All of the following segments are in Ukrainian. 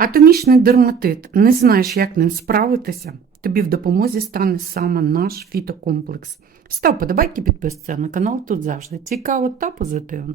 Атомічний дерматит. Не знаєш, як ним справитися? Тобі в допомозі стане саме наш фітокомплекс. Став подобайки, підписуйся на канал, тут завжди цікаво та позитивно.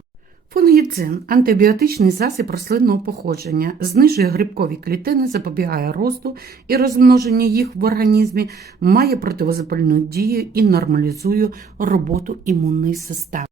Фунгіцин – антибіотичний засіб рослинного походження, знижує грибкові клітини, запобігає росту і розмноженню їх в організмі, має противозапальну дію і нормалізує роботу імунної системи.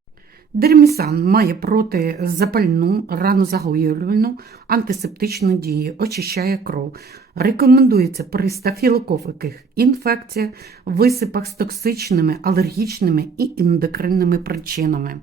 Дермісан має протизапальну, ранозагоювальну, антисептичну дію, очищає кров. Рекомендується при стафілококкових інфекціях, висипах з токсичними, алергічними і ендокринними причинами.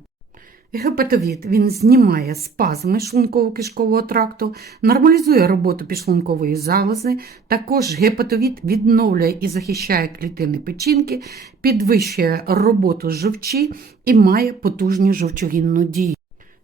Гепатовід він знімає спазми шлунково-кишкового тракту, нормалізує роботу підшлункової залози. Також гепатовід відновлює і захищає клітини печінки, підвищує роботу жовчі і має потужну жовчогінну дію.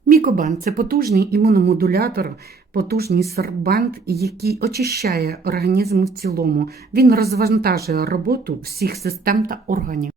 Мікобан це потужний імуномодулятор, потужний сорбант, який очищає організм в цілому. Він розвантажує роботу всіх систем та органів.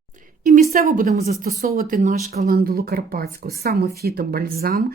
І місцево будемо застосовувати наш календулу карпатську. Саме фітобальзам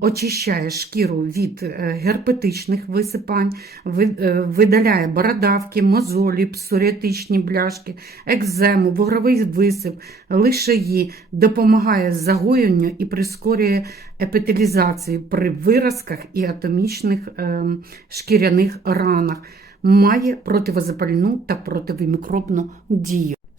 очищає шкіру від е, герпетичних висипань, е, видаляє бородавки, мозолі, псоріатичні бляшки, екзему, вугровий висип, лишаї, допомагає загоєнню і прискорює епітелізацію при виразках і атомічних е, шкіряних ранах. Має противозапальну та противомікробну дію.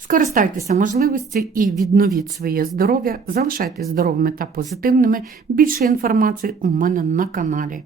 Скористайтеся можливості і відновіть своє здоров'я. Залишайтесь здоровими та позитивними. Більше інформації у мене на каналі.